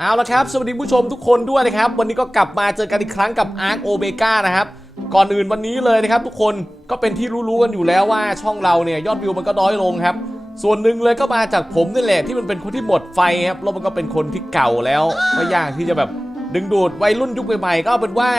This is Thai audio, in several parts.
เอาละครับ สวัสดีผู้ชมทุกคนด้วยนะครับ วันนี้ก็กลับมาเจอกันอีกครั้งกับ Ark o m e g a นะครับ ก่อนอื่นวันนี้เลยนะครับ ทุกคนก็เป็นที่รู้ๆกันอยู่แล้วว่าช่องเราเนี่ยยอดวิวมันก็น้อยลงครับ ส่วนหนึ่งเลยก็มาจากผมนี่แหละที่มันเป็นคนที่หมดไฟครับแล้วมันก็เป็นคนที่เก่าแล้วก็ยากที่จะแบบดึงดูดวัยรุ่นยุคใหม่ๆก็เอาเป็นว่า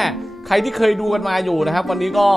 ใครที่เคยดูกันมาอยู่นะครับ วันนี้ก็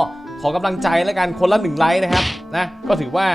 ขอกำลังใจแล้วกันคนละหนึ่งไลค์นะครับนะก็ถือว่า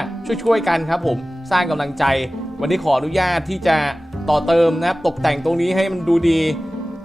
ช่วยๆกันครับผมสร้างกำลังใจ วันนี้ขออนุญาตที่จะต่อเติมนะครับ ตกแต่งตรงนี้ให้มันดูดี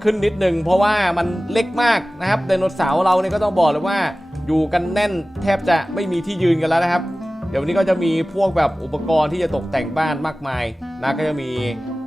ขึ้นนิดนึง เพราะว่ามันเล็กมากนะครับไดโนเสาร์เราเนี่ยก็ต้องบอกเลยว่าอยู่กันแน่นแทบจะไม่มีที่ยืนกันแล้วนะครับ เดี๋ยววันนี้ก็จะมีพวกแบบอุปกรณ์ที่จะตกแต่งบ้านมากมายนะก็จะมี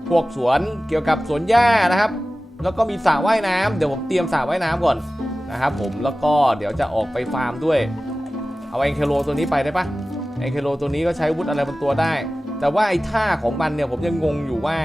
พวกสวนเกี่ยวกับสวนหญ้านะครับ แล้วก็มีสระว่ายน้ำเดี๋ยวผมเตรียมสระว่ายน้ำก่อนนะครับผมแล้วก็เดี๋ยวจะออกไปฟาร์มด้วย เอาแองเคโลตัวนี้ไปได้ปะ แอเคโลตัวนี้ก็ใช้วุธอะไรบนตัวได้ แต่ว่าไอ้ท่าของมันเนี่ยผมยังงงอยู่ว่า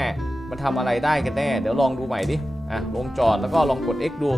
มันทำอะไรได้กันแน่ เดี๋ยวลองดูใหม่ดิ อะ ลงจอดแล้วก็ลองกด X ดู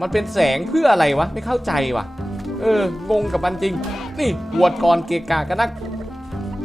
มันเป็นแสงเพื่ออะไรวะ ไม่เข้าใจวะเออ งงกับมันจริง นี่หวดก่อนเกกะกันนัก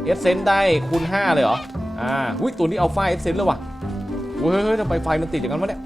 เอเซนได้คูณ5 เลยเหรอ อ่าอุ้ยตัวนี้เอาไฟเอเซนแล้ววะเฮ้ยเฮ้ยทำไมไฟมันติดอย่างนั้นวะเนี่ย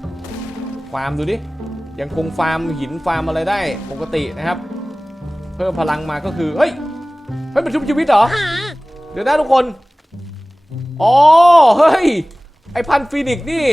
ฟาร์มดูดิ ยังคงฟาร์มหินฟาร์มอะไรได้ปกตินะครับ เพิ่มพลังมาก็คือ เฮ้ย ฮ้ยมันชุบชีวิตเหรอ เดี๋ยวนะทุกคน อ๋อ เฮ้ย ไอพันธุ์ฟีนิกซ์นี่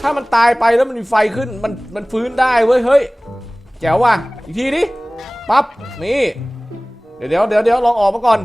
ถ้ามันตายไปแล้วมันมีไฟขึ้น มัน มันฟื้นได้เว้ย เฮ้ย แจ๋วว่ะ อีกทีดิ ปั๊บ นี่ เดี๋ยวเดี๋ยวเดี๋ยวเดี๋ยวลองออกมาก่อน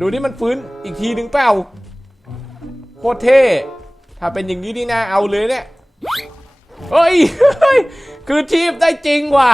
ดูนี่มันฟื้นอีกทีหนึ่งเปล่า โคตรเท่ ถ้าเป็นอย่างนี้นี่น่าเอาเลยเนี่ย เฮ้ยเฮ้ยคือชีพได้จริงว่ะ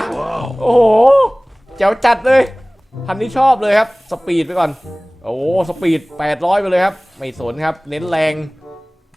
โอ้โห แจ๋วจัดเลย พันนี้ชอบเลยครับ สปีดไปก่อน โอ้สปีด 800 ไปเลยครับ ไม่สนครับ เน้นแรง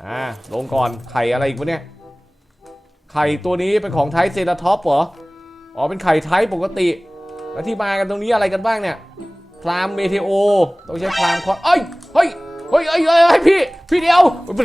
อ่า ลงก่อน ไข่อะไรอีกวะเนี่ย ไข่ตัวนี้เป็นของไทยเซราท็อปเหรอ อ๋อ เป็นไข่ไทยปกติ แล้วที่มากันตรงนี้อะไรกันบ้างเนี่ยพรามเมเทโอ ต้องใช้พรามคอนเอ้ย เฮ้ย เฮ้ยเฮ้ยเฮ้ยเฮ้ยพี่ พี่เดียวไ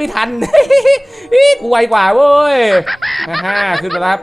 ม่ทันกูไวกว่าเว้ยฮ่าขึ้นมาแล้วครับ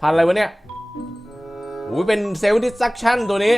พันอะไรวะเนี่ย โอ้ยเป็นเซลล์ดิสซักชันตัวนี้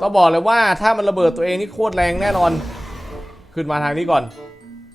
ต้องบอกเลยว่าถ้ามันระเบิดตัวเองนี่โคตรแรงแน่นอน ขึ้นมาทางนี้ก่อน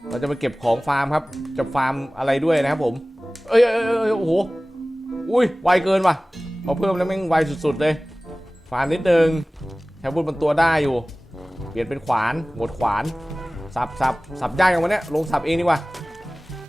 เราจะไปเก็บของฟาร์มครับ จะฟาร์มอะไรด้วยนะครับผม เอ้ยเอ้ยเออโอ้โห อุ้ย ไวเกินว่ะพอเพิ่มแล้วแม่งไวสุดๆเลย ฟาร์มนิดนึงแถวบนบนตัวได้อยู่ เปลี่ยนเป็นขวาน หมดขวาน สับสับสับยากอย่างวันนี้ลงสับเองดีกว่า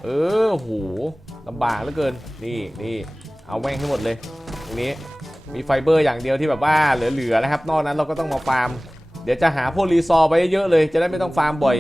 เออโหลำบากเหลือเกิน นี่นี่เอาแม่งให้หมดเลย ตรงนี้ มีไฟเบอร์อย่างเดียวที่แบบว่าเหลือๆนะครับ นอกนั้นเราก็ต้องมาฟาร์ม เดี๋ยวจะหาพวกรีซอร์ไปเยอะเลย จะได้ไม่ต้องฟาร์มบ่อย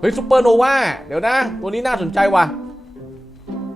เฮ้ยซูเปอร์โนวาเดี๋ยวนะ ตัวนี้น่าสนใจว่ะ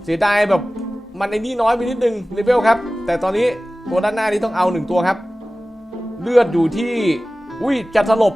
เสียดายแบบมันไอ้นี่น้อยไปนิดนึงเลเวลครับ แต่ตอนนี้ตัวด้านหน้านี้ต้องเอาหนึ่งตัวครับ เลือดอยู่ที่ อุ้ยจะสลบ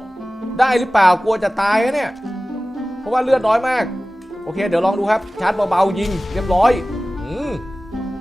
ได้หรือเปล่ากลัวจะตายนะเนี่ย เพราะว่าเลือดน้อยมาก โอเค เดี๋ยวลองดูครับ ชาร์จเบาๆยิง เรียบร้อย อืม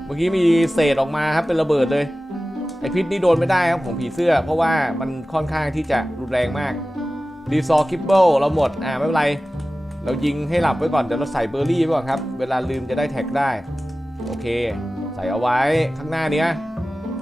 เมื่อกี้มีเศษออกมาครับเป็นระเบิดเลย ไอพิษนี่โดนไม่ได้ครับของผีเสื้อ เพราะว่ามันค่อนข้างที่จะรุนแรงมากรีซอร์คิปเปิลเราหมดอ่าไม่เป็นไร เรายิงให้หลับไว้ก่อนเดี๋ยวเราใส่เบอร์รี่ไว้ก่อนครับ เวลาลืมจะได้แท็กได้ โอเค ใส่เอาไว้ข้างหน้าเนี้ย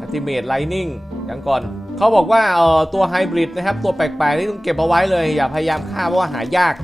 Ultimate Lightning ยังก่อนเขาบอกว่าเอ่อตัวไฮบริดนะครับ ตัวแปลกๆนี่ต้องเก็บเอาไว้เลย อย่าพยายามฆ่าเพราะว่าหายาก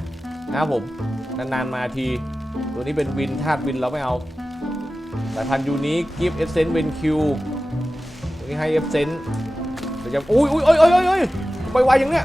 นะครับผม นานๆมาที ตัวนี้เป็นวินธาตุวินเราไม่เอาสายพันธุ์ยูนิคกิฟเอเซนต์เวนคิว นี้ให้เอฟเซนต์เดี๋ยวจะอุ้ยอุ้ยโอ้ยโอ้ยโอ้ยไปไวอย่างเนี้ย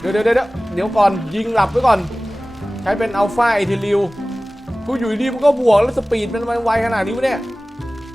เดี๋ยวเดี๋ยวเดี๋ยวเดี๋ยวก่อนยิงหลับไว้ก่อน ใช้เป็นอัลฟาไอเทลิวผู้อยู่ดีมันก็บวกแล้วสปีดมันไวขนาดนี้วะเนี่ย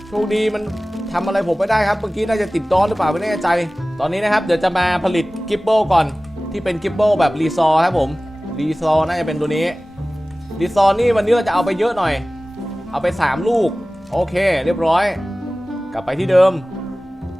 โชคดีมันทำอะไรผมไม่ได้ครับเมื่อกี้น่าจะติดดอนหรือเปล่าไม่แน่ใจ ตอนนี้นะครับเดี๋ยวจะมาผลิตกิปเปิลก่อนที่เป็นกิปเปิลแบบรีซอครับผมรีซอน่าจะเป็นตัวนี้รีซอนี่วันนี้เราจะเอาไปเยอะหน่อย เอาไป 3 ลูก โอเค เรียบร้อย กลับไปที่เดิม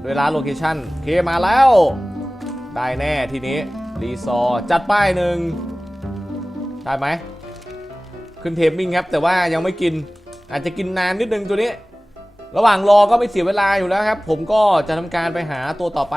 โดยร้านโลเคชั่นเคมาแล้ว ได้แน่ทีนี้ รีซอร์จัดป้ายหนึ่งได้ไหม ขึ้นเทปมิ่งครับ แต่ว่ายังไม่กินอาจจะกินนานนิดนึงตัวนี้ ระหว่างรอก็ไม่เสียเวลาอยู่แล้วครับ ผมก็จะทำการไปหาตัวต่อไป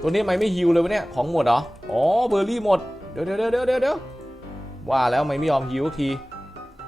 ตัวนี้ไม่ไม่ฮิวเลยวะเนี่ยของหมดเหรออ๋อเบอร์รี่หมดเดี๋ยวเดี๋ยวเดี๋ยวเดี๋ยวเดี๋ยวว่าแล้วไม่ไม่ยอมฮิวที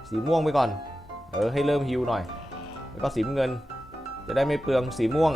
สีม่วงไปก่อน เออให้เริ่มฮิวหน่อย แล้วก็สีเงิน จะได้ไม่เปลืองสีม่วง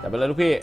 จัดไปเลยลูกพี่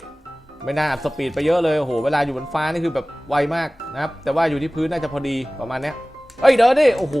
ไม่น่าอัดสปีดไปเยอะเลยโอ้โหเวลาอยู่บนฟ้านี่คือแบบไวมากนะครับแต่ว่าอยู่ที่พื้นน่าจะพอดีประมาณเนี้ยเอ้ยเดินดิโอ้โห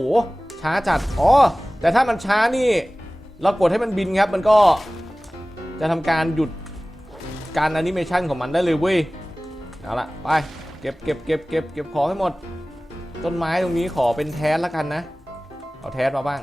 ช้าจัดอ๋อแต่ถ้ามันช้านี่ เรากดให้มันบินครับ มันก็จะทำการหยุดการแอนิเมชันของมันได้เลยเว้ยเอาละไปเก็บเก็บเก็บเก็บเก็บของให้หมด ต้นไม้ตรงนี้ขอเป็นแทสละกันนะเอาแทสมาบ้าง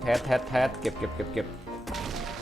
แทสแทสแทสเก็บเก็บเก็บเก็บ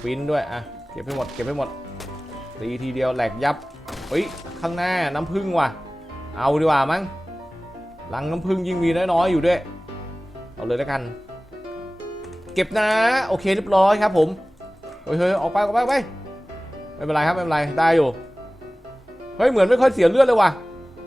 ฟินด้วยอะเก็บให้หมดเก็บให้หมด ตีทีเดียวแหลกยับเฮ้ยข้างหน้าน้ำผึ้งว่ะ เอาดีกว่ามั้งรังน้ำผึ้งยิ่งมีน้อยๆอยู่ด้วย เอาเลยแล้วกัน เก็บนะ โอเคเรียบร้อยครับผมเฮ้ยเฮ้ยออกไปออกไปไปไม่เป็นไรครับไม่เป็นไรได้อยู่เฮ้ยเหมือนไม่ค่อยเสียเลือดเลยว่ะ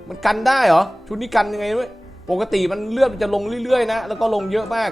มันกันได้เหรอชุดนี้กันยังไงไม่ปกติมันเลือดมันจะลงเรื่อยๆนะแล้วก็ลงเยอะมาก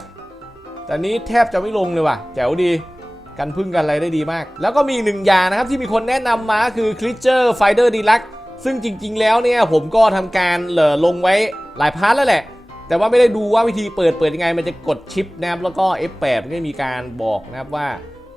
แต่นี้แทบจะไม่ลงเลยว่ะ แจ๋วดี กันพึ่งกันอะไรได้ดีมาก แล้วก็มีหนึ่งอย่างนะครับที่มีคนแนะนำมาคือ Creature Fighter Deluxe ซึ่งจริง ๆ แล้วเนี่ยผมก็ทำการเหลอลงไว้หลายพาร์ทแล้วแหละ แต่ว่าไม่ได้ดูว่าวิธีเปิดเปิดยังไง มันจะกดชิปนะครับแล้วก็ F8 มันก็มีการบอกนะครับว่า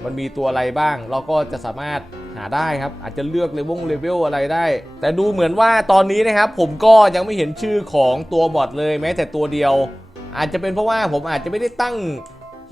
มันมีตัวอะไรบ้าง เราก็จะสามารถหาได้ครับ อาจจะเลือกเลเวลเลเวลอะไรได้ แต่ดูเหมือนว่าตอนนี้นะครับ ผมก็ยังไม่เห็นชื่อของตัวบอทเลยแม้แต่ตัวเดียว อาจจะเป็นเพราะว่าผมอาจจะไม่ได้ตั้ง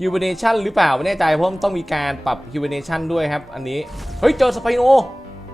h i b e r n a t i o n หรือเปล่าไม่แน่ใจเพราะมันต้องมีการปรับ h i b e r n a t i o n ด้วยครับ อันนี้ เฮ้ย เจอสไปโน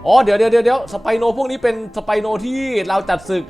อ๋อเดี๋ยวเดี๋ยวเดี๋ยวสไปโนพวกนี้เป็นสไปโนที่เราจัดศึก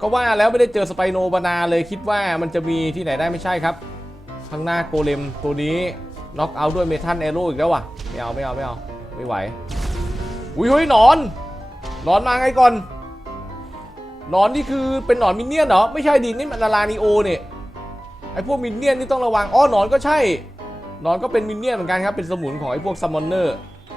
ก็ว่าแล้วไม่ได้เจอสไปโนบานาเลยคิดว่ามันจะมีที่ไหนได้ไม่ใช่ครับข้างหน้าโกเลมตัวนี้น็อกเอาด้วยเมทัลแอโร่อีกแล้วว่ะไม่เอาไม่เอาไม่เอาไม่ไหวอุ้ยเฮ้ยหนอนหนอนมาไงก่อนหนอนนี่คือเป็นหนอนมินเนี่ยนเหรอไม่ใช่ดินี่มันลาลานิโอเนี่ย ไอ้พวกมินเนี่ยนนี่ต้องระวัง อ๋อ หนอนก็ใช่ หนอนก็เป็นมินเนี่ยนเหมือนกันครับ เป็นสมุนของไอ้พวกซัมมอนเนอร์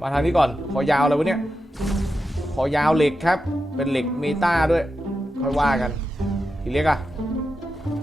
มาทางนี้ก่อน ขอยาวอะไรวะเนี่ย ขอยาวเหล็กครับ เป็นเหล็กเมตาด้วย ค่อยว่ากัน ทีเล็กอะ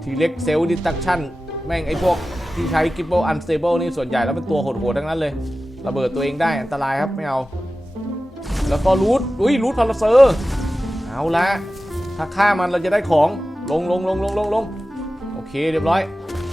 ทีเล็กเซลล์ดิสตักชั่น แม่งไอ้พวกที่ใช้กิบเบิลอันสเตเบิลนี่ส่วนใหญ่แล้วเป็นตัวโหดๆทั้งนั้นเลย ระเบิดตัวเองได้อันตรายครับไม่เอา แล้วก็รูท อุ้ยรูทพาราเซอร์ เอาละถ้าฆ่ามันเราจะได้ของ ลงลงลงลงลงลง เคเรียบร้อย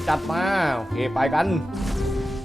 จัดมาโอเคไปกัน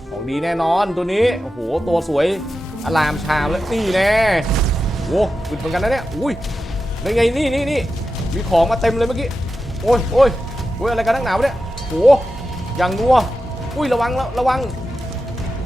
ของดีแน่นอนตัวนี้โอ้โหตัวสวยอลามชามแล้วนี่แน่โอ้อึดเหมือนกันนะเนี่ยอุ้ยเป็นไงนี่นี่นี่มีของมาเต็มเลยเมื่อกี้โอ้ยโอ้ยโอ้ยอะไรกันนักหนาวเนี่ยโอ้อย่างนัวอุ้ยระวังแล้วระวัง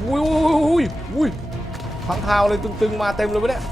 อุ้ยอุ้ยอุ้ยอุ้ยพังคาวเลยตึงๆมาเต็มเลยวะเนี่ย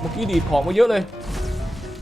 เมื่อกี้ดีดของมาเยอะเลย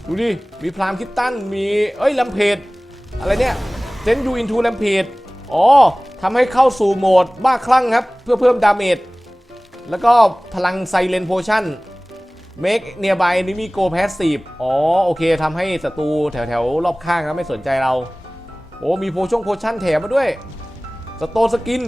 ดูดิ มีพรามคิตตัน มี เอ้ยลมเพจอะไรเนี่ย เซนยูอินทูแลมเพจอ๋อทำให้เข้าสู่โหมดบ้าคลั่งครับ เพื่อเพิ่มดาเมจแล้วก็พลังไซเลนโพชั่น make nearby enemy go passive อ๋อ โอเคทำให้ศัตรูแถวๆ รอบข้างนะไม่สนใจเรา โอ้ มีโพชั่นโพชั่นแถมมาด้วย สโตสกิน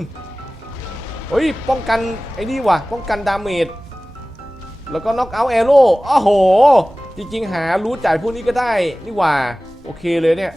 เฮ้ย ป้องกันไอ้นี่ว่ะ ป้องกันดาเมจ แล้วก็น็อกเอาท์แอโร่อ้โห จริง ๆ หารู้จ่ายพวกนี้ก็ได้ นี่ว่า โอเคเลยเนี่ย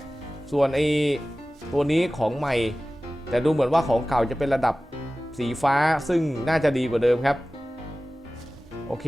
ส่วนไอ ตัวนี้ของใหม่ แต่ดูเหมือนว่าของเก่าจะเป็นระดับสีฟ้าซึ่งน่าจะดีกว่าเดิมครับ โอเค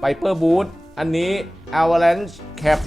ไปเปอร์บูทอันนี้ Avalanche Cap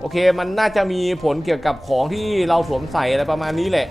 โอเคมันน่าจะมีผลเกี่ยวกับของที่เราสวมใส่อะไรประมาณนี้แหละ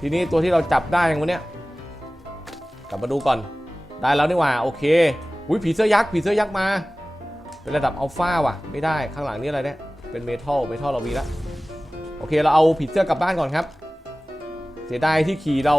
ทีนี้ตัวที่เราจับได้อย่างวันเนี้ยกลับมาดูก่อน ได้แล้วนี่หว่า โอเคอุ้ยผีเสื้อยักษ์ผีเสื้อยักษ์มา เป็นระดับอัลฟาว่ะ ไม่ได้ข้างหลังนี่อะไรเนี่ยเป็นเมทัลเมทัลเรามีแล้ว โอเคเราเอาผีเสื้อกลับบ้านก่อนครับ เสียดายที่ขี่เรา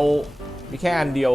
มีแค่อันเดียว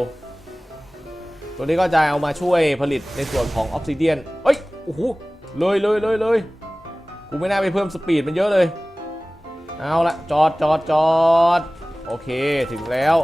ตัวนี้ก็จะเอามาช่วยผลิตในส่วนของออ s ซิเดียนเอ้ยโอ้โหเลยเลยเลยเลยกูไม่น่าไปเพิ่มสปีดมันเยอะเลย เอาละจอดจอดจอดโอเคถึงแล้ว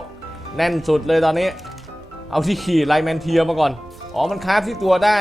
แน่นสุดเลยตอนนี้ เอาที่ขี่ไลแมนเทียมาก่อน อ๋อมันคราฟที่ตัวได้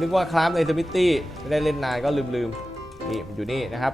นึกว่าคราฟในทวิตตี้ไม่ได้เล่นนานก็ลืมลืมๆนี่มันอยู่นี่นะครับ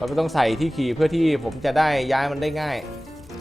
เราก็ต้องใส่ที่ขี่เพื่อที่ผมจะได้ย้ายมันได้ง่าย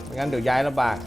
ไม่งั้นเดี๋ยวย้ายลำบาก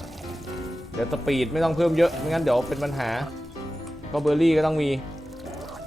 เดี๋ยวสปีดไม่ต้องเพิ่มเยอะไม่งั้นเดี๋ยวเป็นปัญหา ก็เบอร์รี่ก็ต้องมี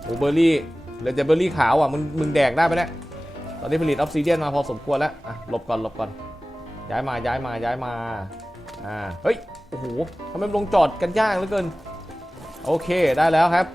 โอ้เบอร์รี่เหลือแต่เบอร์รี่ขาวอะมึงมึงแดกได้ไหมเนี่ตอนนี้ผลิตออฟซิเดียนมาพอสมควรแล้วอะหลบก่อนหลบก่อน ย้ายมาย้ายมาย้ายมาอ่าเฮ้ยโอ้โหทำไมมันลงจอดกันยากเหลือเกินโอเคได้แล้วครับ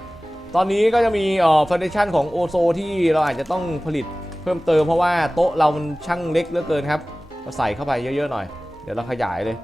ตอนนี้ก็จะมีเอ่อฟ u n เดชันของโอโซที่เราอาจจะต้องผลิต เพิ่มเติมเพราะว่าโต๊ะเรามันช่างเล็กเหลือเกินครับเราใส่เข้าไปเยอะๆหน่อย เดี๋ยวเราขยายเลย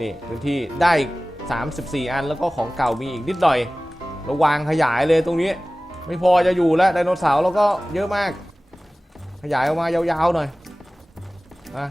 นี่พื้นที่ได้ 34 อันแล้วก็ของเก่ามีอีกนิดหน่อยเราวางขยายเลยตรงนี้ ไม่พอจะอยู่แล้วไดโนเสาร์เราก็เยอะมาก ขยายออกมายาวๆหน่อยนะ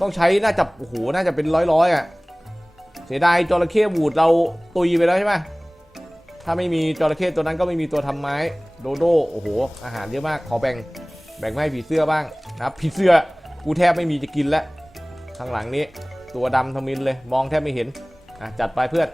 ต้องใช้น่าจะโอ้โหน่าจะเป็นร้อยๆอะเสียดายจระเข้บูดเราตุยไปแล้วใช่ไหมถ้าไม่มีจระเข้ตัวนั้นก็ไม่มีตัวทำไม้โดโดโอ้โหอาหารเยอะมากขอแบ่ง แบ่งมาให้ผีเสื้อบ้างนะครับผีเสื้อกูแทบไม่มีจะกินแล้วข้างหลังนี้ตัวดำทมินเลยมองแทบไม่เห็นอะจัดไปเพื่อน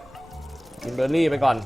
กินเบอร์รี่ไปก่อน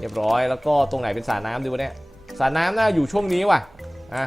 เรียบร้อยแล้วก็ตรงไหนเป็นสระน้ำดีวะเนี่ยสระน้ำน่าอยู่ช่วงนี้ว่ะอะ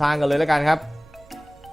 สร้างกันเลยแล้วกันครับ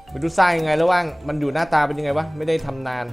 ไปดูสร้างยังไงแล้วว่างมันอยู่หน้าตาเป็นยังไงวะไม่ได้ทำนาน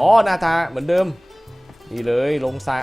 อ๋อหน้าตาเหมือนเดิมนี่เลยลงสระ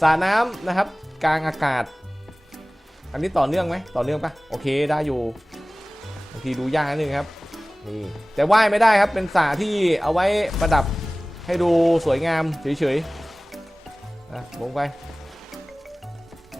สระน้ำนะครับ กลางอากาศ อันนี้ต่อเนื่องไหมต่อเนื่องปะโอเคได้อยู่บางทีดูยากนิดนึงครับนี่แต่ว่ายไม่ได้ครับเป็นสระที่เอาไว้ประดับให้ดูสวยงามเฉยๆนะลงไป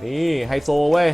นี่ไฮโซเว้ย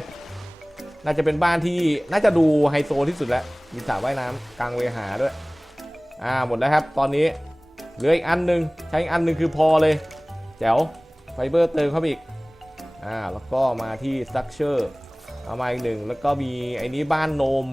น่าจะเป็นบ้านที่น่าจะดูไฮโซที่สุดแล้วมีสระว่ายน้ำกลางเวหาด้วยอ่าหมดแล้วครับ ตอนนี้เหลืออีกอันหนึ่งใช้อีกอันหนึ่งคือพอเลยแจ๋วไฟเบอร์เติมเข้าไปอีกอ่าแล้วก็มาที่ structure เอ เอามาอีกหนึ่งแล้วก็มีไอ้นี้บ้านโนม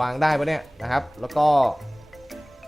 วางได้ปะเนี่ยนะครับ แล้วก็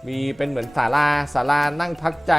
มีเป็นเหมือนศาลาศาลานั่งพักใจ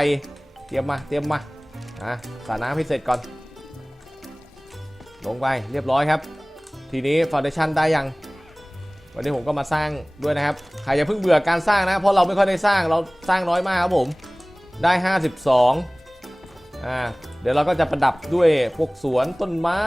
เตรียมมาเตรียมมาอะสาน้ำให้เสร็จก่อน ลงไปเรียบร้อยครับ ทีนี้ฟ u n เดชั่นได้ยังวันนี้ผมก็มาสร้างด้วยนะครับ ใครอย่าเพิ่งเบื่อการสร้างนะ เพราะเราไม่ค่อยได้สร้าง เราสร้างน้อยมากครับผม ได้ 52อ่า เดี๋ยวเราก็จะประดับด้วยพวกสวนต้นไม้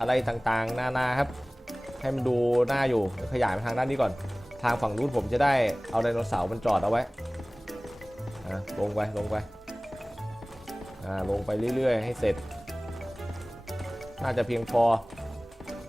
อะไรต่างๆ นานาครับ ให้มันดูหน่าอยู่ขยายไปทางด้านนี้ก่อน ทางฝั่งนู้นผมจะได้เอาไดโนเสาร์มันจอดเอาไว้อ่าลงไปลงไปอ่าลงไปเรื่อยๆ ให้เสร็จ น่าจะเพียงพอ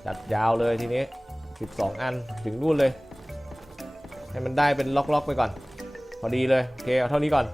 จัดยาวเลยทีนี้ 12 อันถึงนู่นเลย ให้มันได้เป็นล็อกๆไปก่อน พอดีเลยโอเคเอาเท่านี้ก่อน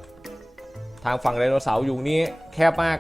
ทางฝั่งไดโนเสาร์อยู่นี้แคบมาก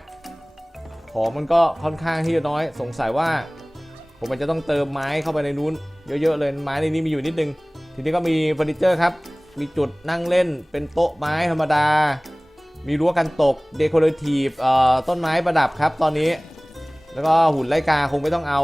ของมันก็ค่อนข้างที่จะน้อย สงสัยว่า ผมมันจะต้องเติมไม้เข้าไปในนู้น เยอะๆเลยไม้ในนี้มีอยู่นิดนึง ทีนี้ก็มีเฟอร์นิเจอร์ครับ มีจุดนั่งเล่นเป็นโต๊ะไม้ธรรมดา มีรั้วกันตกเด o r a t i v e เอ่อต้นไม้ประดับครับ ตอนนี้ แล้วก็หุ่นไลกาคงไม่ต้องเอา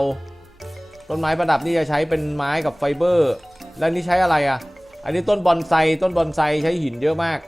ต้นไม้ประดับนี่จะใช้เป็นไม้กับไฟเบอร์ แล้วนี่ใช้อะไรอะ อันนี้ต้นบอนไซต้นบอนไซใช้หินเยอะมาก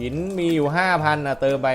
หินมีอยู่ 5,000นะเติมไป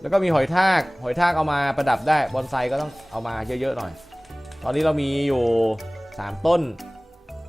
แล้วก็มีหอยทาก หอยทากเอามาประดับได้ บอนไซก็ต้องเอามาเยอะๆหน่อย ตอนนี้เรามีอยู่ 3 ต้น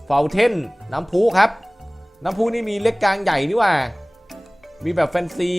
เฟลเทนน้ำพุครับ น้ำพุนี่มีเล็กกลางใหญ่นี่ว่า มีแบบแฟนซี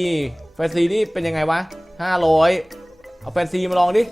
แฟนซีนี่เป็นยังไงวะ 500 เอาแฟนซีมาลองดิ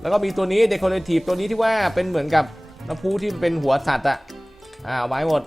แล้วก็มีตัวนี้เด o r a t i v e ตัวนี้ที่ว่าเป็นเหมือนกับน้ำพุที่เป็นหัวสัตว์อะอ่าเอาไม้หมด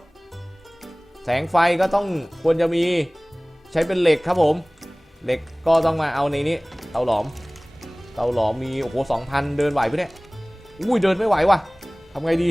แสงไฟก็ต้องควรจะมีใช้เป็นเหล็กครับผม เหล็กก็ต้องมาเอาในนี้เตาหลอม เตาหลอมมีโอ้โหสองพันเดินไหวปะเนี่ยอุ้ยเดินไม่ไหวว่ะทำไงดี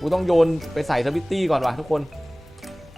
กูต้องโยนไปใส่สวิตตี้ก่อนว่ะทุกคน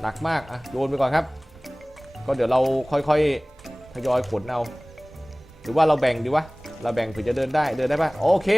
หนักมากอะโยนไปก่อนครับ ก็เดี๋ยวเราค่อยๆทยอยขนเอา หรือว่าเราแบ่งดีวะเราแบ่งเผื่อจะเดินได้เดินได้ปะโอเค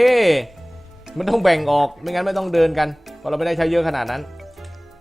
มันต้องแบ่งออกไม่งั้นไม่ต้องเดินกันเพราะเราไม่ได้ใช้เยอะขนาดนั้น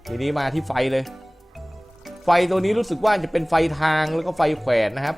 ทีนี้มาที่ไฟเลย ไฟตัวนี้รู้สึกว่าจะเป็นไฟทางแล้วก็ไฟแขวนนะครับ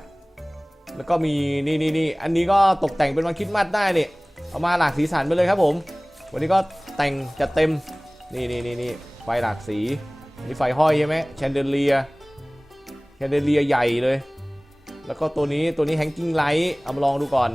แล้วก็มีนี่นี่นี่อันนี้ก็ตกแต่งเป็นวันคริดมัดได้เนี่ยเอามาหลากสีสันไปเลยครับผม วันนี้ก็แต่งจัดเต็มนี่นี่นี่นี่ไฟหลากสีนนี้ไฟห้อยใช่ไหมแชนเดเลียแชนเดเลียใหญ่เลย แล้วก็ตัวนี้ตัวนี้แฮงกิ้งไลท์เอามาลองดูก่อน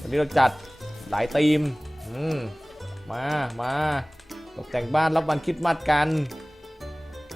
วันนี้เราจัดหลายธีมอืมมามาตกแต่งบ้านรับวันคริดมัดกัน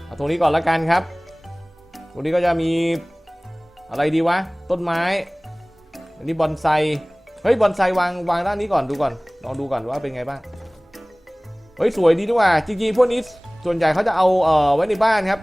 เอาตรงนี้ก่อนละกันครับตรงนี้ก็จะมี อะไรดีวะ ต้นไม้ อันนี้บอนไซ เฮ้ยบอนไซวางวางด้านนี้ก่อนดูก่อน ลองดูก่อนว่าเป็นไงบ้าง เฮ้ยสวยดีด้วยว่าจริงๆพวกนี้ส่วนใหญ่เขาจะเอาเอ่อไว้ในบ้านครับ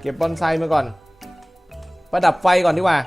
เก็บบอนไซมาก่อน ประดับไฟก่อนดีกว่า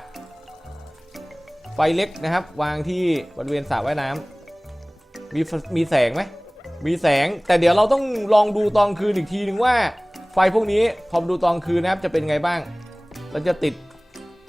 ไฟเล็กนะครับ วางที่บริเวณสระว่ายน้ำมีมีแสงไหมมีแสงแต่เดี๋ยวเราต้องลองดูตอนคืนอีกทีหนึ่งว่า ไฟพวกนี้พอดูตอนคืนนะครับจะเป็นไงบ้าง เราจะติด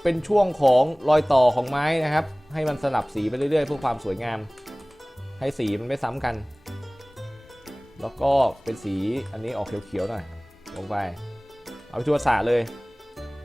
เป็นช่วงของรอยต่อของไม้นะครับ ให้มันสลับสีไปเรื่อยๆเพื่อความสวยงาม ให้สีมันไม่ซ้ำกัน แล้วก็เป็นสีอันนี้ออกเขียวๆหน่อยลงไป เอาไปทั่วสระเลย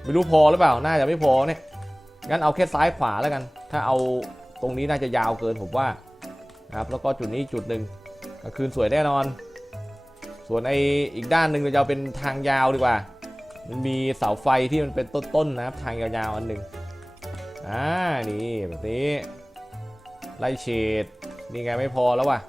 ไม่รู้พอหรือเปล่า น่าจะไม่พอเนี่ย งั้นเอาแค่ซ้ายขวาแล้วกัน ถ้าเอาตรงนี้น่าจะยาวเกินผมว่านะครับ แล้วก็จุดนี้จุดหนึ่งกลางคืนสวยแน่นอน ส่วนไออีกด้านหนึ่งเราจะเป็นทางยาวดีกว่า มันมีเสาไฟที่มันเป็นต้นๆนะครับ ทางยาวๆอันหนึ่งอ่านี่แบบนี้ ไล่เฉดนี่ไงไม่พอแล้วว่ะ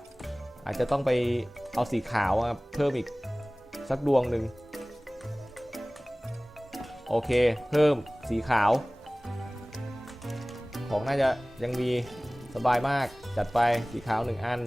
อาจจะต้องไปเอาสีขาวมาเพิ่มอีกสักดวงหนึ่งโอเค เพิ่มสีขาว ของน่าจะยังมีสบายมากจัดไปสีขาวหนึ่งอัน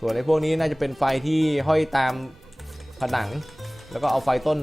ส่วนในพวกนี้น่าจะเป็นไฟที่ห้อยตามผนัง แล้วก็เอาไฟต้น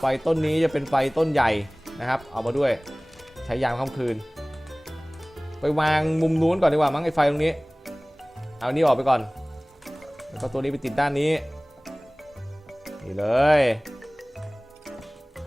ไฟต้นนี้จะเป็นไฟต้นใหญ่นะครับ เอามาด้วยใช้ยามค่ำคืน ไปวางมุมนู้นก่อนดีกว่ามั้งไอไฟตรงนี้ เอานี่ออกไปก่อน แล้วก็ตัวนี้ไปติดด้านนี้ นี่เลย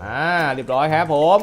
อ่าเรียบร้อยครับผม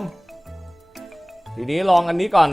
ทีนี้ลองอันนี้ก่อน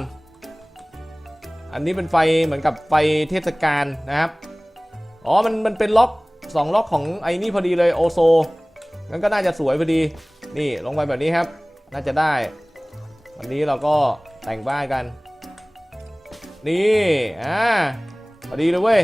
อันนี้เป็นไฟเหมือนกับไฟเทศกาลนะครับ อ๋อ มันมันเป็นล็อก2ล็อกของไอ้นี่พอดีเลยโอโซงั้นก็น่าจะสวยพอดี นี่ลงไปแบบนี้ครับ น่าจะได้ วันนี้เราก็แต่งบ้านกัน นี่อ่าพอดีเลยเว้ย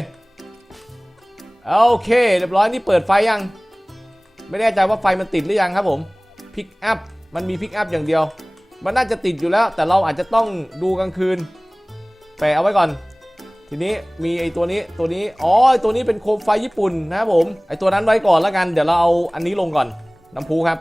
โอเค เรียบร้อยนี่เปิดไฟยัง ไม่แน่ใจว่าไฟมันติดหรือยังครับผมพิกอัพมันมีพิกอัพอย่างเดียว มันน่าจะติดอยู่แล้ว แต่เราอาจจะต้องดูกลางคืนแปะเอาไว้ก่อน ทีนี้มีไอตัวนี้ตัวนี้อ๋อตัวนี้เป็นโคมไฟญี่ปุ่นนะครับผมไอตัวนั้นไว้ก่อนแล้วกัน เดี๋ยวเราเอาอันนี้ลงก่อนน้ำพุครับ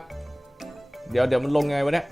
เดี๋ยวเดี๋ยวมันลงไงวะเนี่ย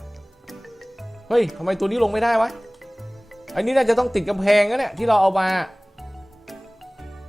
เฮ้ยทำไมตัวนี้ลงไม่ได้วะ อันนี้น่าจะต้องติดกำแพงนะเนี่ยที่เราเอามา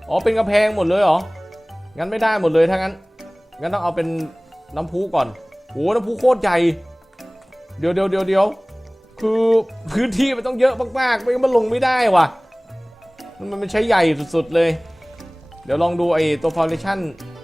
อ๋อเป็นกำแพงหมดเลยเหรอ งั้นไม่ได้หมดเลยถ้างั้น งั้นต้องเอาเป็นน้ำพุก่อนโอ้น้ำพุโคตรใหญ่ เดี๋ยวเดี๋ยวเดี๋ยวเดี๋ยวคือพื้นที่มันต้องเยอะมากๆ ไม่งั้นมันลงไม่ได้ว่ะ มันมันใช้ใหญ่สุดๆเลย เดี๋ยวลองดูไอ้ตัวฟาวเดชั่น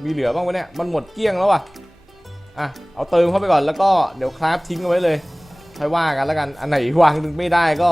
มีเหลือบ้างวะเนี่ย มันหมดเกลี้ยงแล้วว่ะ อะเอาเติมเข้าไปก่อนแล้วก็เดี๋ยวคราฟทิ้งเอาไว้เลยค่อยว่ากันแล้วกันอันไหนวางไม่ได้ก็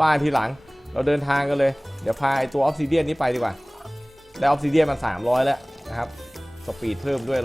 ว่าทีหลัง เราเดินทางกันเลย เดี๋ยวพาไอตัวออฟซิเดียนนี้ไปดีกว่าได้ออฟซิเดียนมัน300 แล้วนะครับสปีดเพิ่มด้วย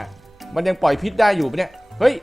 155 มันยังปล่อยพิษได้อยู่ปะเนี่ยเฮ้ย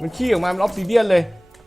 มันขี้ออกมามันออฟซิเดียนเลย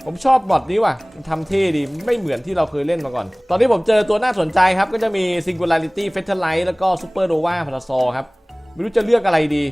ผมชอบมอดนี้ว่ะมันทำเท่ดีไม่เหมือนที่เราเคยเล่นมาก่อน ตอนนี้ผมเจอตัวน่าสนใจครับ ก็จะมี Singularity f a t a l i t e แล้วก็ Super Nova p a r a s o ครับ ไม่รู้จะเลือกอะไรดี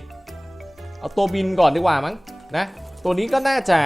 เอาตัวบินก่อนดีกว่ามั้งนะ ตัวนี้ก็น่าจะ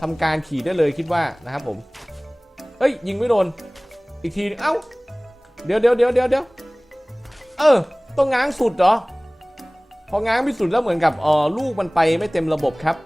ทำการขี่ได้เลยคิดว่านะครับผมเฮ้ยยิงไม่โดน อีกทีเอ้า เดี๋ยวเดี๋ยวเดี๋ยวเดี๋ยวเดี๋ยวเออ ต้องง้างสุดเหรอ พอง้างไม่สุดแล้วเหมือนกับเออลูกมันไปไม่เต็มระบบครับ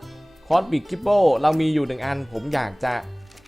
คอสบิกคิปโปเรามีอยู่หนึ่งอัน ผมอยากจะ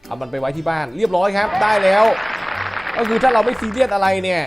เอามันไปไว้ที่บ้านเรียบร้อยครับ ได้แล้ว ก็คือถ้าเราไม่ซีเรียสอะไรเนี่ย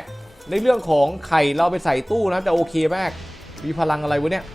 ในเรื่องของไข่เราไปใส่ตู้นะจะโอเคมาก มีพลังอะไรวะเนี่ย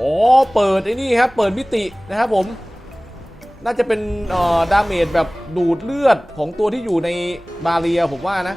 อ๋อเปิดไอ้นี่ครับเปิดมิตินะครับผม น่าจะเป็นดาเมจแบบดูดเลือดของตัวที่อยู่ในบาเรียผมว่านะ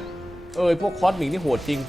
เออพวกคอสมิกนี่โหดจริง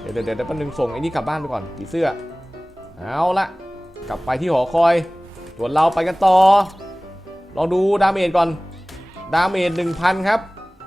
เดี๋ยวเดี๋ยวเดี๋ยวแป๊บนึงส่งไอ้นี่กลับบ้านไปก่อนผีเสื้อ เอาละกลับไปที่หอคอยส่วนเราไปกันต่อ ลองดูดาเมจก่อน ดาเมจ1,000ครับ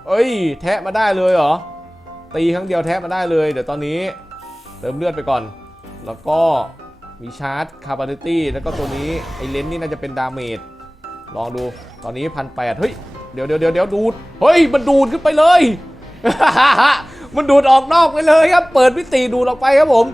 เอ้ย แทะมาได้เลยเหรอ ตีครั้งเดียวแทะมาได้เลย เดี๋ยวตอนนี้ เติมเลือดไปก่อน แล้วก็ มีชาร์จคาปาซิตี้แล้วก็ตัวนี้ ไอเลนนี่น่าจะเป็นดาเมจลองดูตอนนี้พันแปดเฮ้ยเดี๋ยวเดี๋ยวเดี๋ยวเดี๋ยวดูด เฮ้ย มันดูดขึ้นไปเลย มันดูดออกนอกไปเลยครับ เปิดมิติดูดออกไปครับผม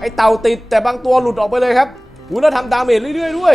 ไอเต่าติดแต่บางตัวหลุดออกไปเลยครับอุ้ยแล้วทำดาเมจเรื่อยๆด้วย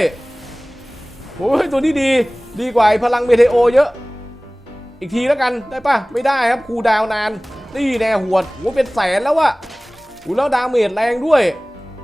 โอ้ยตัวนี้ดี ดีกว่าพลังเมเทโอเยอะ อีกทีแล้วกันได้ปะไม่ได้ครับคูดาวนาน นี่แน่หวดโอ้เป็นแสนแล้ววะอุ้ยแล้วดาเมจแรงด้วย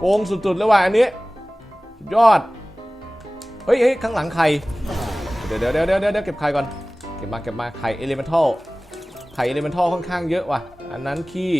โกงสุดๆเลยว่ะอันนี้ ยอด เฮ้ยเฮ้ยข้างหลังใคร เดี๋ยวเดี๋ยวเดี๋ยวเดี๋ยวเดี๋ยวเก็บไข่ก่อน เก็บมาเก็บมาไข่เอลิเมนทัลไข่เอลิเมนทัลค่อนข้างเยอะว่ะ อันนั้นขี้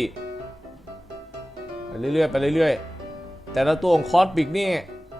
ไปเรื่อยๆไปเรื่อยๆ แต่ละตัวของคอสบิกนี่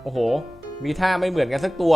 โอ้โห มีท่าไม่เหมือนกันสักตัว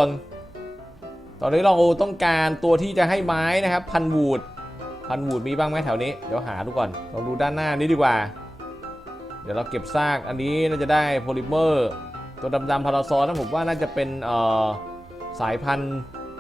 ตอนนี้เราต้องการตัวที่จะให้ไม้นะครับ พันวูดพันวูดมีบ้างไหมแถวนี้ เดี๋ยวหาดูก่อนลองดูด้านหน้านี้ดีกว่า เดี๋ยวเราเก็บซากอันนี้น่าจะได้โพลิเมอร์ตัวดำๆพาราซอนนะผมว่าน่าจะเป็นสายพันธุ์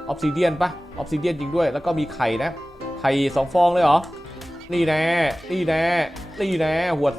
ออฟซิเดียนปะออฟซิเดียนจริงด้วย แล้วก็มีไข่นะ ไข่สองฟองเลยเหรอ นี่แน่นี่แน่นี่แน่หัวด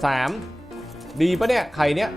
3ดีปะเนี่ย ไข่เนี้ย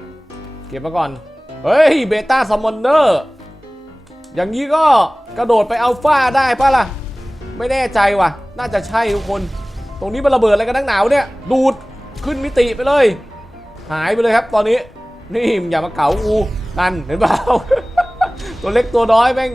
เก็บมาก่อน เฮ้ย เบต้าซัมมอนเนอร์ อย่างนี้ก็กระโดดไปอัลฟาได้ปะล่ะ ไม่แน่ใจว่ะ น่าจะใช่ทุกคน ตรงนี้มันระเบิดอะไรกันนักหนาวเนี่ย ดูดขึ้นมิติไปเลย หายไปเลยครับตอนนี้ นี่อย่ามาเก๋ากูนั่นเห็นเปล่า ตัวเล็กตัวน้อยแม่ง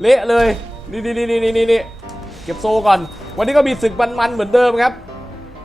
เละเลย นี่นี่นี่นี่นี่นี่เก็บโซ่ก่อน วันนี้ก็มีศึกมันๆเหมือนเดิมครับ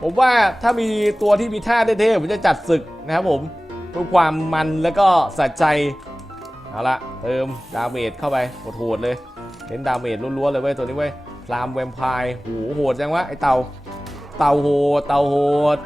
ผมว่าถ้ามีตัวที่มีท่าเท่ๆผมจะจัดศึกนะครับผมเพื่อความมันแล้วก็สะใจ เอาละเติมดาเมจเข้าไปโหดๆเลยเน้นดาเมจล้วนๆเลยเว้ยตัวนี้เว้ยพรามแวมไพร์โหโหดจังวะไอเต่า เต่าโหด เต่าโหด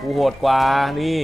กูโหดกว่านี่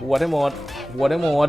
หัวดให้หมด หัวดให้หมด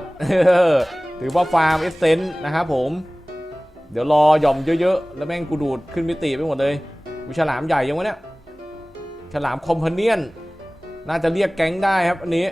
ถือว่าฟาร์มเอสเซนต์นะครับผม เดี๋ยวรอหย่อมเยอะๆ แล้วแม่งกูดูดขึ้นมิติไปหมดเลยกูฉลามใหญ่ยังวะเนี่ยฉลามคอมเพเนียน น่าจะเรียกแก๊งได้ครับอันนี้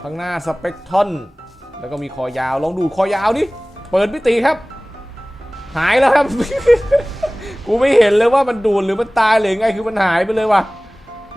ข้างหน้าสเปกทอนแล้วก็มีคอยาวลองดูดคอยาวดิเปิดมิติครับ หายแล้วครับ กูไม่เห็นเลยว่ามันดูดหรือมันตายหรือไงคือมันหายไปเลยว่ะ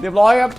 เรียบร้อยครับ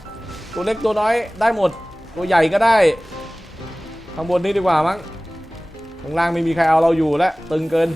ตัวเล็กตัวน้อยได้หมด ตัวใหญ่ก็ได้ข้างบนนี้ดีกว่ามั้งข้างล่างไม่มีใครเอาเราอยู่แล้วตึงเกิน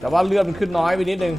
แต่ว่าเลือดมันขึ้นน้อยไปนิดนึง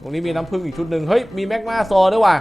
ตรงนี้มีน้ำผึ้งอีกชุดหนึ่งเฮ้ยมีแมกมาซอด้วยว่ะ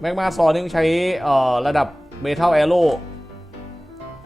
แมกมาซอนี่ต้องใช้อ่อระดับเมทัลแอโร่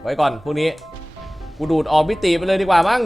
ไว้ก่อนพวกนี้กูดูดออกมิติไปเลยดีกว่ามั้ง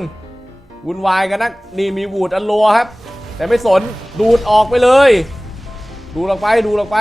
วุ่นวายกันนักนี่มีวูดอันโลครับ แต่ไม่สนดูดออกไปเลย ดูดออกไปดูดออกไป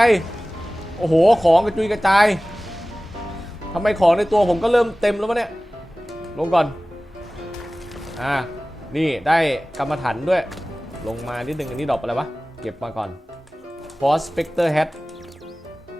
โอ้โห ของกระจุยกระจายทำไมของในตัวผมก็เริ่มเต็มแล้ววะเนี่ย ลงก่อน อ่า นี่ได้กรรมฐานด้วย ลงมานิดนึงอันนี้ดอกอะไรวะ เก็บมาก่อน Prospector Hat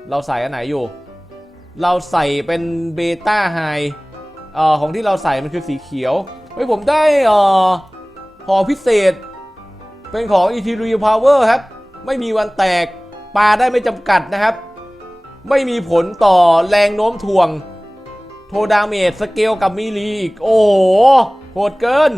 เราใส่อันไหนอยู่ เราใส่เป็นเบต้าไฮเอ่อของที่เราใส่มันคือสีเขียว เฮ้ยผมได้เอ่อหอพิเศษ เป็นของ e t r i a Power ครับ ไม่มีวันแตก ปลาได้ไม่จำกัดนะครับ ไม่มีผลต่อแรงโน้มถ่วง โทดาเมจสเกลกับมีลีอีก โอ้โหโหดเกิน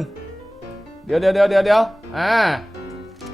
เดี๋ยวเดี๋ยวเดี๋ยวเดี๋ยวเดี๋ยวอ่า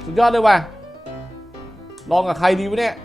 สุดยอดเลยว่ะ ลองกับใครดีวะเนี่ย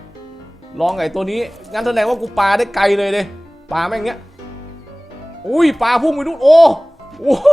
ลองไอ้ตัวนี้ งั้นแสดงว่ากูปลาได้ไกลเลยเลยปลาแม่งเงี้ย อุ้ยปลาพุ่งไปนู่นโอ้โอ้โห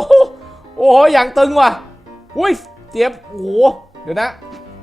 โอ้โหอย่างตึงว่ะ อุ้ยเจี๊ยบโอ้โห เดี๋ยวนะ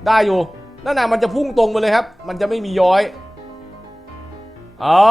ได้อยู่นั่นน่ะมันจะพุ่งตรงไปเลยครับ มันจะไม่มีย้อย อ๋อ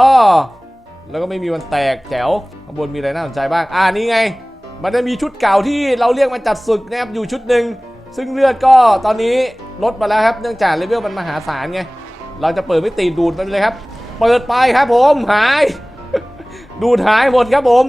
แล้วก็ไม่มีวันแตกแจ๋วข้างบนมีอะไรน่าสนใจบ้าง อ่านี่ไง มันจะมีชุดเก่าที่เราเรียกมาจัดศึกนะครับอยู่ชุดหนึ่ง ซึ่งเลือดก็ตอนนี้ลดมาแล้วครับ เนื่องจากเลเวลมันมหาศาลไง เราจะเปิดไม่ตีดูดมันเลยครับ เปิดไปครับผมหาย ดูดหายหมดครับผม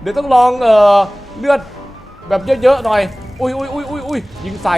เดี๋ยวต้องลองเอ่อเลือดแบบเยอะๆหน่อย อุ้ยอุ้ยอุ้ยอุ้ยอุ้ยยิงใส่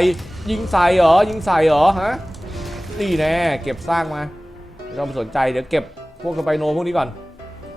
ยิงใส่เหรอ ยิงใส่เหรอฮะ นี่แน่เก็บสร้างมาไม่ต้องสนใจ เดี๋ยวเก็บ พวกสไปโนพวกนี้ก่อน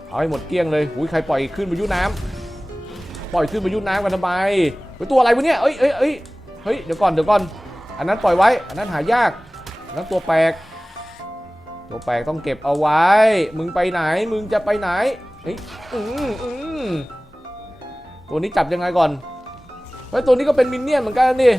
เอาให้หมดเกลี้ยงเลยหุยใครปล่อยขึ้นพายุน้ำปล่อยขึ้นพายุน้ำกันทำไมเป็นตัวอะไรวะเนี่ยเอ้ยเอ้ยเอ้ยเฮ้ยเดี๋ยวก่อนเดี๋ยวก่อน อันนั้นปล่อยไว้ อันนั้นหายากอันนั้นตัวแปลก ตัวแปลกต้องเก็บเอาไว้ มึงไปไหน มึงจะไปไหนเฮ้ยอืมอืมตัวนี้จับยังไงก่อนเฮ้ยตัวนี้ก็เป็นมินเนี่ยนเหมือนกันนี่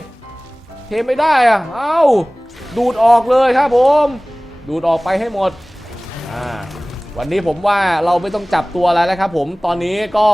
เทไม่ได้อะเอ้า ดูดออกเลยครับผม ดูดออกไปให้หมด อ่าวันนี้ผมว่าเราไม่ต้องจับตัวอะไรแล้วครับผมตอนนี้ก็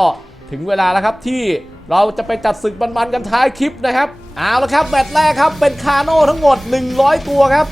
ถึงเวลาแล้วครับที่เราจะไปจัดศึกบันๆกันท้ายคลิปนะครับเอาละครับแมตช์แรกครับเป็นคาโน่ทั้งหมด 100 ตัวครับ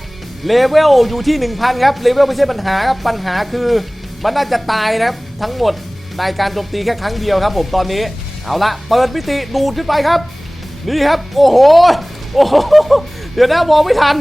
เลเวลอยู่ที่ 1,000 ครับเลเวลไม่ใช่ปัญหาครับปัญหาคือ มันน่าจะตายนะครับทั้งหมดในการโจมตีแค่ครั้งเดียวครับ ผมตอนนี้เอาละเปิดมิติดูดขึ้นไปครับ นี่ครับ โอ้โหโอ้โหเดี๋ยวนะมองไม่ทัน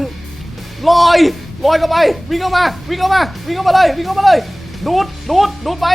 ลอย ลอยเข้าไป วิ่งเข้ามา วิ่งเข้ามา วิ่งเข้ามาเลย วิ่งเข้ามาเลย ดูด ดูด ดูดไป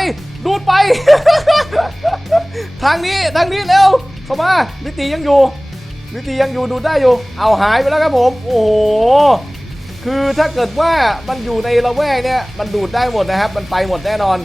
ดูดไป ทางนี้ ทางนี้เร็ว เข้ามามิติยังอยู่มิติยังอยู่ดูดได้อยู่ เอาหายไปแล้วครับผม โอ้โห คือถ้าเกิดว่ามันอยู่ในละแวกเนี่ย มันดูดได้หมดนะครับ มันไปหมดแน่นอน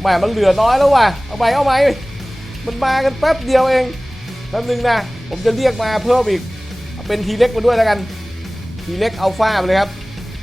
แหมมันเหลือน้อยแล้วว่ะ เอาไปเอาไหมมันมากันแป๊บเดียวเองแป๊บนึงนะ ผมจะเรียกมาเพิ่มอีกเอาเป็นทีเล็กมาด้วยแล้วกัน ทีเล็กอัลฟาไปเลยครับ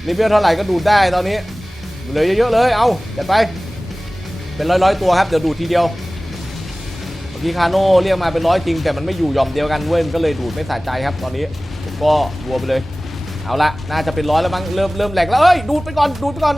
เลเวลเท่าไหร่ก็ดูดได้ตอนนี้เหลือเยอะๆเลย เอาจัดไป เป็นร้อยๆตัวครับ เดี๋ยวดูดทีเดียวเมื่อกี้คาโน่เรียกมาเป็นร้อยจริง แต่มันไม่อยู่ย่อมเดียวกันเว้ยมันก็เลยดูดไม่สะใจครับ ตอนนี้ผมก็รัวไปเลย เอาละน่าจะเป็นร้อยแล้วมั้งเริ่มเริ่มแหลกแล้วเอ้ยดูดไปก่อนดูดไปก่อน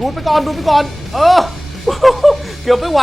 ดูดไปก่อนดูดไปก่อน เออ เกือบไม่ไหว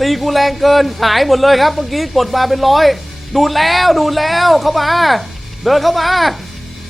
ตีกูแรงเกินหายหมดเลยครับ เมื่อกี้กดมาเป็นร้อยดูดแล้วดูดแล้วเข้ามา เดินเข้ามา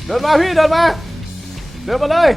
เดินมาพี่เดินมา เดินมาเลย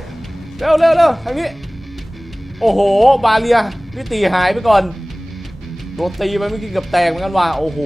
เร็วเร็วเร็วทางนี้ โอ้โห บาเลียนี่ตีหายไปก่อน โดนตีไปเมื่อกี้กือบแตกเหมือนกันว่ะ โอ้โห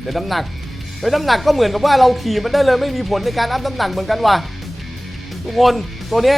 เดี๋ยวน้ำหนักเฮ้ยน้ำหนักก็เหมือนกับว่าเราขี่มันได้เลยไม่มีผลในการอัพน้ำหนักเหมือนกันว่ะ ทุกคนตัวนี้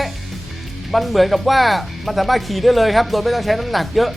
มันเหมือนกับว่ามันสามารถขี่ได้เลยครับโดยไม่ต้องใช้น้ำหนักเยอะ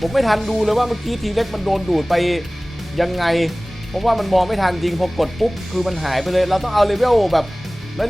ผมไม่ทันดูเลยว่าเมื่อกี้ทีเล็กมันโดนดูดไปยังไง เพราะว่ามันมองไม่ทันจริงพอกดปุ๊บคือมันหายไปเลย เราต้องเอาเลเวลแบบ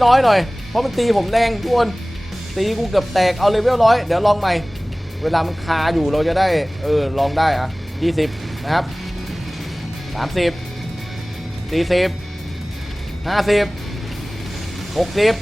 น้อยๆหน่อย เพราะมันตีผมแรงทุกคน ตีกูเกือบแตก เอาเลเวลร้อยเดี๋ยวลองใหม่ เวลามันคาอยู่เราจะได้ เออ ลองได้อะ20นะครับ30 40 50 60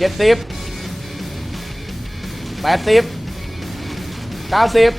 70 80 90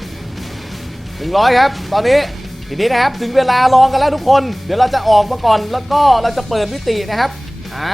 100ครับ ตอนนี้ทีนี้นะครับถึงเวลาลองกันแล้วทุกคน เดี๋ยวเราจะออกมาก่อนแล้วก็เราจะเปิดมิตินะครับ อ่า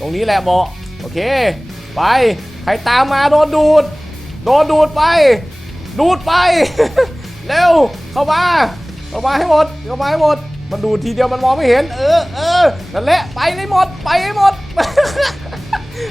ตรงนี้แหละเหมาะโอเค ไป ใครตามมาโดนดูด โดนดูดไป ดูดไป เร็ว เข้ามา เข้ามาให้หมด เข้ามาให้หมด มันดูดทีเดียวมันมองไม่เห็น เออเออนั่นแหละ ไปให้หมด ไปให้หมด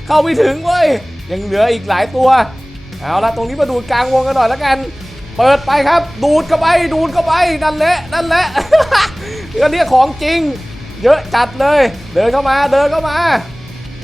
เข้าไม่ถึงเว้ย ยังเหลืออีกหลายตัว เอาละตรงนี้มาดูดกลางวงกันหน่อยแล้วกัน เปิดไปครับ ดูดเข้าไป ดูดเข้าไป นั่นแหละ นั่นแหละก็เนี่ยของจริง เยอะจัดเลย เดินเข้ามา เดินเข้ามา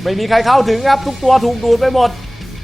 ไม่มีใครเข้าถึงครับ ทุกตัวถูกดูดไปหมด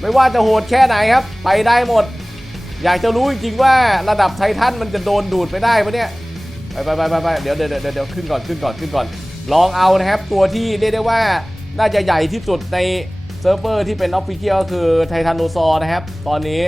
ไม่ว่าจะโหดแค่ไหนครับ ไปได้หมด อยากจะรู้จริงๆว่าระดับไททันมันจะโดนดูดไปได้ปะเนี่ยไปไปไปไปเดี๋ยวเดี๋ยวเดี๋ยวเดี๋ยวขึ้นก่อนขึ้นก่อนขึ้นก่อน ลองเอานะครับตัวที่เรียกได้ว่าน่าจะใหญ่ที่สุดในเซิร์ฟเวอร์ที่เป็นออฟฟิเชียลก็คือไททันโนซอร์นะครับ ตอนนี้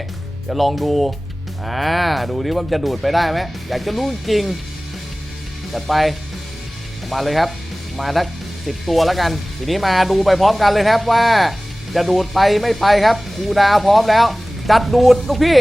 เดี๋ยวลองดูอ่าดูดิว่ามันจะดูดไปได้ไหมอยากจะรู้จริงจัดไปมาเลยครับ มาทัก สิบตัวแล้วกัน ทีนี้มาดูไปพร้อมกันเลยครับว่า จะดูดไปไม่ไปครับครูดาวพร้อมแล้ว จัดดูดลูกพี่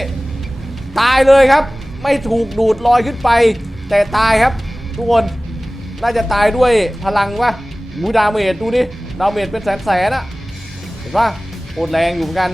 ตายเลยครับ ไม่ถูกดูดลอยขึ้นไป แต่ตายครับ ทุกคนน่าจะตายด้วยพลังวะมูดาเมจดูดิดาเมจเป็นแสนแสนอะเห็นปะโคตรแรงอยู่เหมือนกัน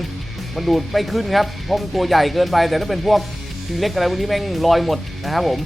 มันดูดไม่ขึ้นครับเพราะมันตัวใหญ่เกินไปแต่ถ้าเป็นพวกทีเล็กอะไรพวกนี้แม่งลอยหมดนะครับผม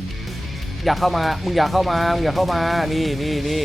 อยากเข้ามา มึงอยากเข้ามา มึงอยากเข้ามา นี่นี่นี่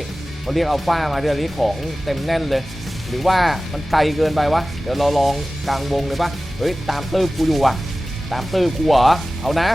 เขาเรียกอัลฟามาเดือนนี้ของเต็มแน่นเลย หรือว่ามันไกลเกินไปวะ เดี๋ยวเราลองกลางวงเลยปะเฮ้ย ตามตื้อกูอยู่ว่ะ ตามตื้อกูเหรอ เอานะ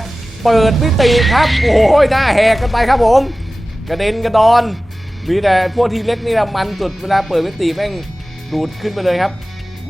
เปิดมิติครับ โอ้โหหน้าแหกกันไปครับผม กระเด็นกระดอน มีแต่พวกทีเล็กนี่แหละมันสุดเวลาเปิดมิติแม่งดูดขึ้นไปเลยครับ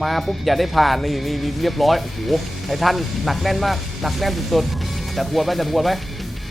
มาปุ๊บอย่าได้ผ่านนี่นี่นี่เรียบร้อย โอ้โห ไททันหนักแน่นมาก หนักแน่นสุดๆจะทวนไหมจะทวนไหม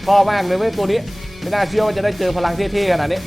ชอบมากเลยเว้ยตัวนี้ ไม่น่าเชื่อว่าจะได้เจอพลังเท่ๆขนาดนี้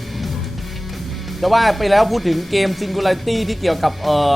จะว่าไปแล้วพูดถึงเกม Singularity ที่เกี่ยวกับเอ่อ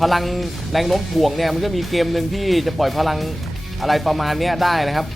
พลังแรงโน้มถ่วงเนี่ยมันก็มีเกมหนึ่งที่จะปล่อยพลังอะไรประมาณนี้ได้นะครับ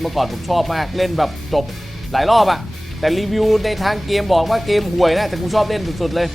เมื่อก่อนผมชอบมากเล่นแบบจบหลายรอบอะแต่รีวิวในทางเกมบอกว่าเกมห่วยนะแต่กูชอบเล่นสุดๆเลย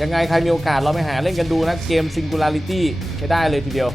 ยังไงใครมีโอกาสเราไปหาเล่นกันดูนะเกม Singularity ใช้ได้เลยทีเดียว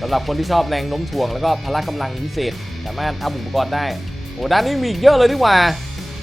สำหรับคนที่ชอบแรงโน้มถ่วงแล้วก็พละกำลังพิเศษ สามารถอัพอุปกรณ์ได้โอ้ด้านนี้มีเยอะเลยดีกว่า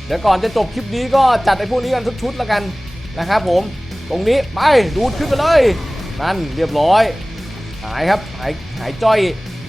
เดี๋ยวก่อนจะจบคลิปนี้ก็จัดไอ้พวกนี้กันทุกชุดแล้วกันนะครับผม ตรงนี้ไปดูดขึ้นไปเลย นั่นเรียบร้อย หายครับหายหายจ้อย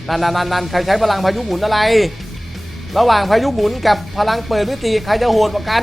นันนันนันนันใครใช้พลังพายุหมุนอะไร ระหว่างพายุหมุนกับพลังเปิดมิติใครจะโหดกว่ากัน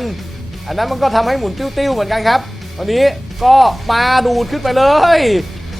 อันนั้นมันก็ทำให้หมุนติ้วๆเหมือนกันครับวันนี้ก็มาดูดขึ้นไปเลย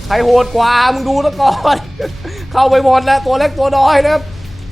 ใครโหดกว่ามึงดูซะก่อน เข้าไปหมดแล้วตัวเล็กตัวน้อยนะครับ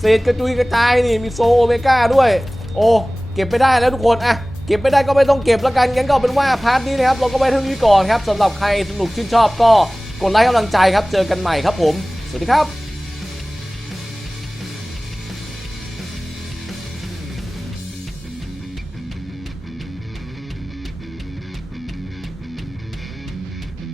เศษกระจุยกระจายนี่มีโซโอเมก้าด้วย โอ้ เก็บไปได้แล้วทุกคนอะเก็บไม่ได้ก็ไม่ต้องเก็บแล้วกันงั้นก็เอาเป็นว่าพาร์ทนี้นะครับเราก็ไว้เท่านี้ก่อนครับสำหรับใครสนุกชื่นชอบก็กดไลค์กำลังใจครับ เจอกันใหม่ครับผม สวัสดีครับ